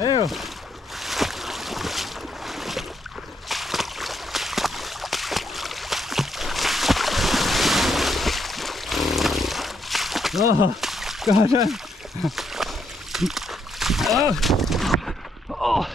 Ew. Oh, God. Oh. Oh.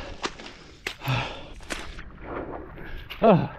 Oh.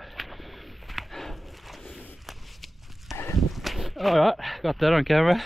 All right, got that on camera.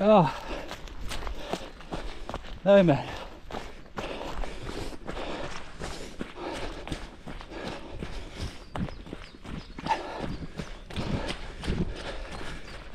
Ah. Oh. no man.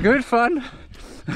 Good fun.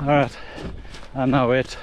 All right, I know it.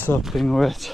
Sopping wet.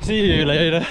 See you later.